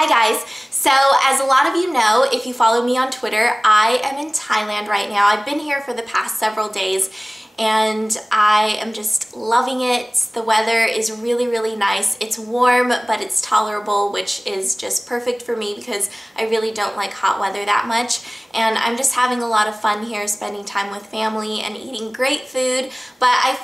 Hi guys. So as a lot of you know, if you follow me on Twitter, I am in Thailand right now. I've been here for the past several days and I am just loving it. The weather is really, really nice. It's warm, but it's tolerable, which is just perfect for me because I really don't like hot weather that much. And I'm just having a lot of fun here, spending time with family and eating great food. But I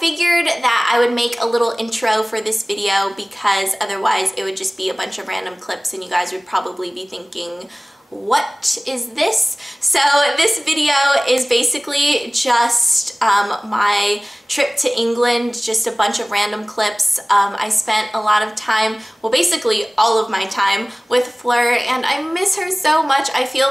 figured that I would make a little intro for this video because otherwise it would just be a bunch of random clips and you guys would probably be thinking, what is this? So this video is basically just um, my trip to England, just a bunch of random clips. Um, I spent a lot of time, well basically all of my time with Fleur and I miss her so much. I feel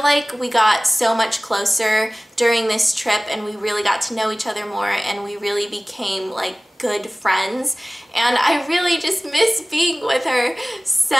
like we got so much closer during this trip and we really got to know each other more and we really became like good friends and I really just miss being with her. So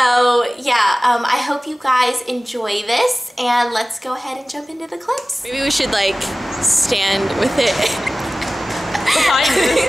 yeah, um, I hope you guys enjoy this and let's go ahead and jump into the clips. Maybe we should like stand with it behind us.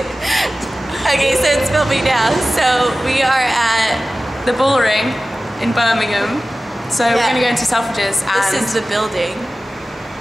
okay, so it's filming now. So we are at the Bullring in Birmingham. So yeah. we're going to go into Selfridges. this is the building.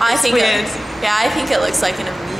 I think weird. It, yeah, I think it looks like an amoeba.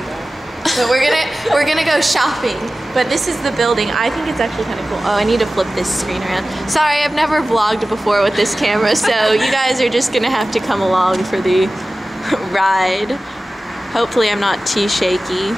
So we're gonna we're gonna go shopping. But this is the building. I think it's actually kind of cool. Oh, I need to flip this screen around. Sorry, I've never vlogged before with this camera, so you guys are just gonna have to come along for the ride. Hopefully I'm not too shaky.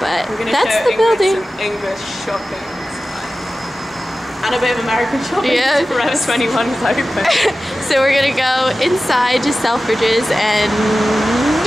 But that's the English, building. English shopping. And a bit of American shopping. Yeah. Forever 21 is open. so we're gonna go inside to Selfridges and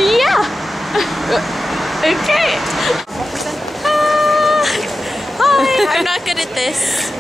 yeah. Okay. I'm not good at this.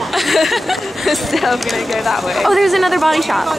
so I'm gonna go that way. Oh, there's another body shop.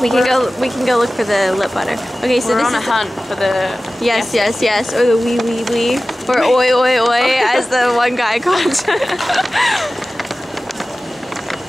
We can go. We can go look for the lip butter. Okay, so We're this on a hunt for the. yes, yes, yes, or the wee wee wee, or oi oi oi, as the one guy called.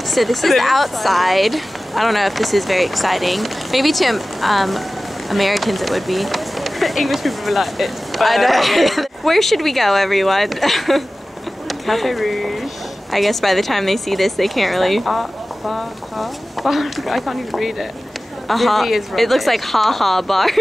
so this is outside. I don't know if this is very exciting. Maybe to um, Americans it would be. English people were like it. I know. Where should we go, everyone? Cafe Rouge. I guess by the time they see this, they can't really. Uh, bar, bar, bar. I can't even read it. Uh -huh. It looks like Ha Ha Bar.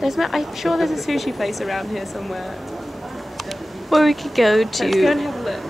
there's, I'm sure there's a sushi place around here somewhere. Where we could go to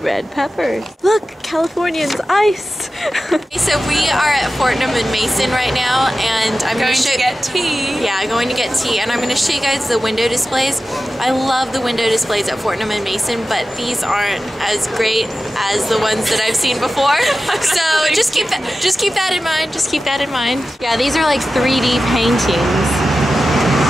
Red Peppers. Look, Californians ice. so we are at Fortnum and Mason right now, and I'm going to, to get tea. Yeah, I'm going to get tea, and I'm going to show you guys the window displays. I love the window displays at Fortnum and Mason, but these aren't as great as the ones that I've seen before. so just keep that, just keep that in mind. Just keep that in mind. Yeah, these are like 3D paintings.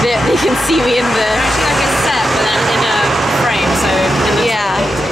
That you can see me in the. Actually, like a set, but then in a frame, so yeah.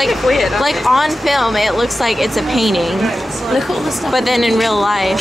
Like weird. Like on film, it looks like it's a painting. Look at all the stuff. But then in real life,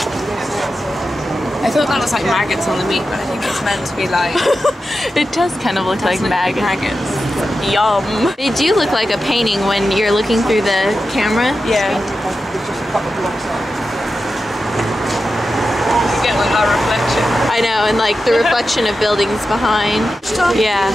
I thought that was like maggots on the meat, but I think it's meant to be like. it does kind of look like, like maggots. maggots. Yum. They do look like a painting when you're looking through the camera. Yeah. You get like that reflection. I know, and like the reflection of buildings behind. Yeah.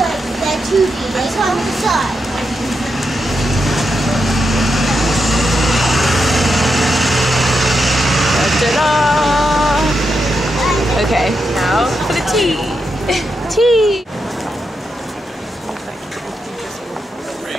Okay. Now for the tea. tea.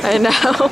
I know.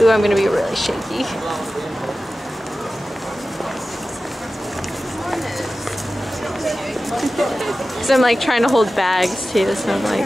Ooh, I'm gonna be really shaky. so I'm like trying to hold bags too, so I'm like.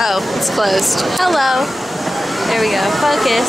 Oh, it's closed. Hello. There we go. Focus.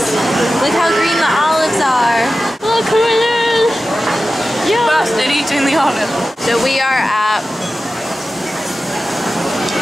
Look how green the olives are. Look who it is. Yeah. Bastard eating the olive. So we are at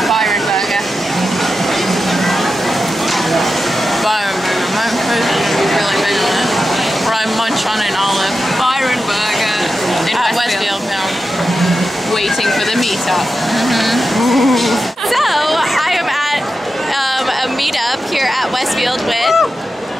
Byron Burger. Byron Burger. My food's gonna really big on it. Where I munch on an olive. Byron Burger in At Westfield now. Waiting for the meetup. So I am at um, a meetup here at Westfield with.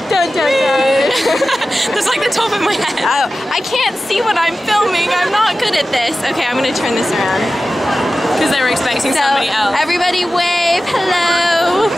Dun, dun, dun. That's like the top of my head. Oh, I can't see what I'm filming. I'm not good at this. Okay, I'm gonna turn this around. Because they were expecting So somebody else. everybody wave hello.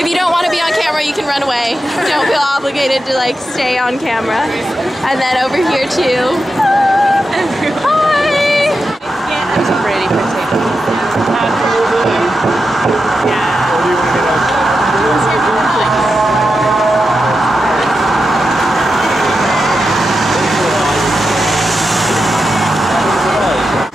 If you don't want to be on camera, you can run away. Don't feel obligated to like stay on camera. And then over here too. Oh,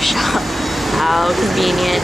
shop. How convenient.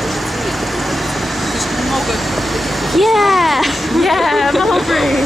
Yeah. Yeah, mulberry.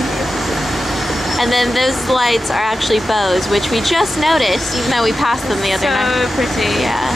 And then those lights are actually bows, which we just noticed, even though we passed them the other So night. pretty. Yeah.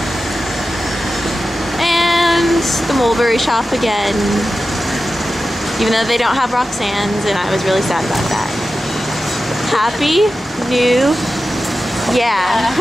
And the mulberry shop again. Even though they don't have Roxanne's, and I was really sad about that. Happy New Yeah.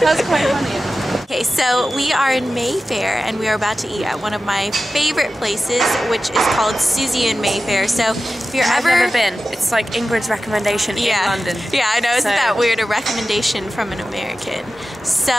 That's quite funny. Okay, so we are in Mayfair and we are about to eat at one of my favorite places, which is called Susie in Mayfair. So if you're I've ever never been. It's like Ingrid's recommendation in London. Yeah, I know. Isn't So- that weird? A recommendation from an American. So,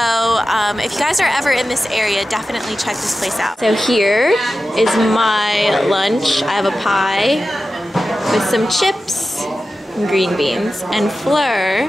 um, if you guys are ever in this area, definitely check this place out. So here is my lunch. I have a pie with some chips and green beans, and Fleur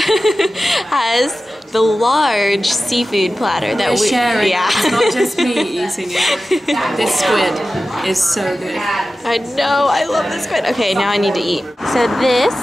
has the large seafood platter that we Yeah. It's not just me eating it. This squid is so good. I know, I love this squid. Okay, now I need to eat. So this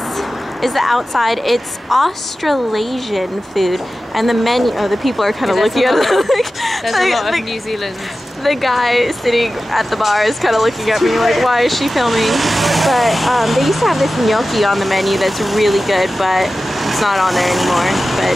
is the outside. It's Australasian food, and the menu. Oh, the people are kind of looking at it. Like, There's like, a lot of the, New Zealand. the guy sitting at the bar is kind of looking at me like, why is she filming? But um, they used to have this gnocchi on the menu that's really good, but it's not on there anymore. But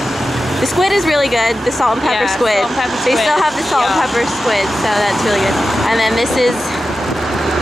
the squid is really good. The salt and pepper Yeah, squid. salt and pepper They still have the salt and pepper squid, so that's really good. And then this is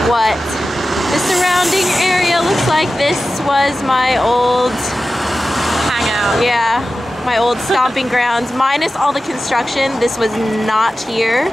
what the surrounding area looks like. This was my old, Hangout. yeah, my old stomping grounds, minus all the construction. This was not here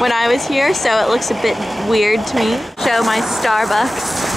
when I was here, so it looks a bit weird to me. Show my Starbucks.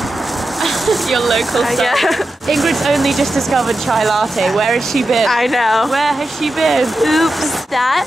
Your local uh, I stuff. Ingrid's only just discovered chai latte. Where has she been? I know. Where has she been? Oops. That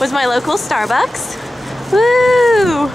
was my local Starbucks. Woo!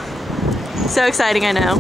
So exciting, I know.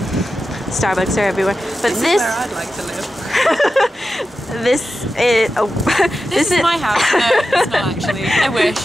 Starbucks are everywhere. But this, is Where I'd like to live. this is, oh, This, is, my house. No, it's not actually. I wish.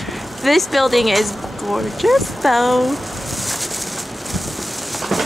This building is gorgeous, though.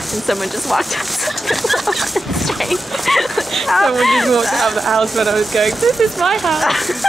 And someone just walked. Strange. Someone just walked out of the house when I was going, this is my house.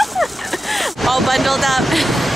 all bundled up.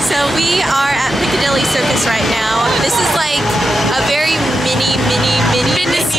So we are at Piccadilly Circus right now. This is like a very mini, mini, mini,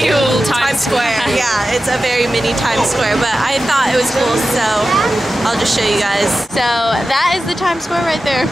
Minuscule Times Square. Yeah, it's a very mini Times Square, but I thought it was cool, so I'll just show you guys. So that is the Times Square right there.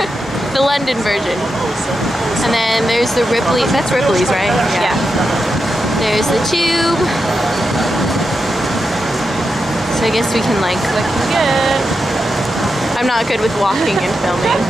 the London version. And then there's the Ripley, that's Ripley's, right? Yeah. There's the tube. So I guess we can like click and get. I'm not good with walking and filming.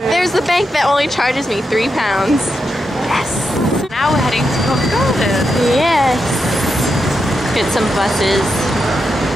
There's the bank that only charges me three pounds. Yes. Now we're heading to Covent Garden. Yes. Get some buses.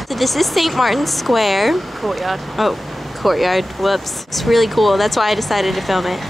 So this is St. Martin's Square. Courtyard. Oh, courtyard. Whoops. It's really cool. That's why I decided to film it.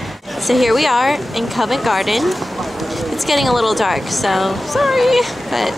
So here we are in Covent Garden. It's getting a little dark, so sorry. But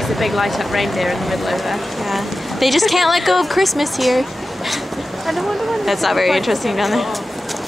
It's a big light up reindeer in the middle over there. yeah, they just can't let go of Christmas here. I don't wonder when That's not very interesting down there.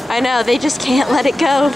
I know, they just can't let it go.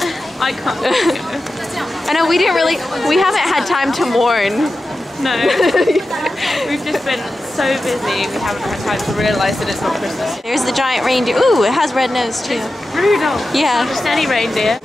I can't. I know, we didn't really, we haven't had time to mourn. no. We've just been so busy, we haven't had time to realise that it's not Christmas. There's the giant reindeer. Ooh, it has red nose too. Rudolph. Yeah. Just any reindeer.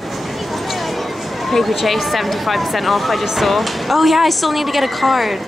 Paperchase, 75% off, I just saw. Oh yeah, I still need to get a card.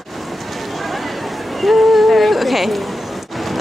Woo, Okay.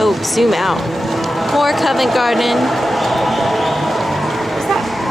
Oh, zoom out. More Covent Garden.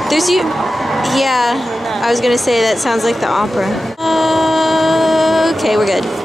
There's you. Yeah, I was gonna say that sounds like the opera. Uh, okay, we're good. So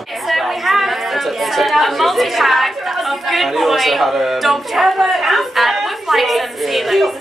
we have a multi-pack of Good Boy dog chocolate and with like some ceilings.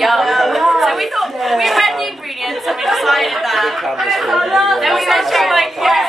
Yum. So we thought we read the ingredients and we decided that. Then we went through like yeah,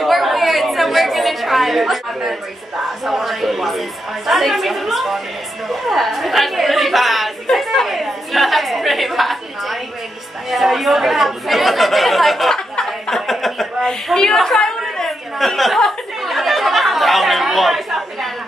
we're weird, so we're gonna try it. memories of that. So I want to That's really you're gonna have I know that like You gonna try all of them? Down in one.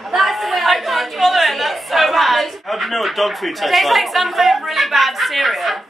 That's the way I can't swallow it, that's so bad. How do you know what dog food tastes like. It tastes like like? some kind of really bad cereal.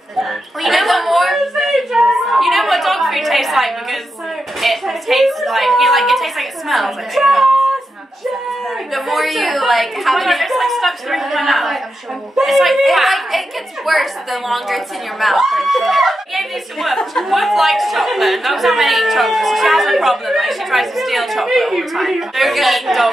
Well, you know what more? You know what dog food tastes like because it tastes like you like it tastes like it smells. I think. The more you like have it, it's like stuck to the roof of my mouth. It's like It, like, it gets worse the longer it's in your mouth. I gave these to Wolf. Wolf likes chocolate. Dogs aren't meant to eat chocolate, so she has a problem. Like she tries to steal chocolate all the time. Don't eat dog.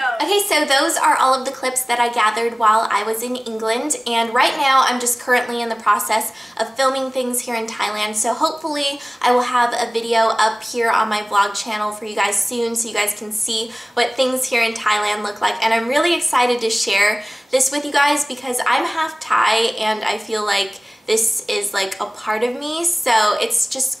Okay, so those are all of the clips that I gathered while I was in England, and right now I'm just currently in the process of filming things here in Thailand, so hopefully I will have a video up here on my vlog channel for you guys soon so you guys can see what things here in Thailand look like, and I'm really excited to share this with you guys because I'm half Thai and I feel like this is like a part of me so it's just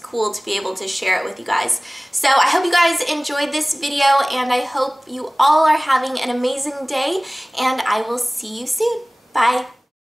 cool to be able to share it with you guys. So I hope you guys enjoyed this video and I hope you all are having an amazing day and I will see you soon. Bye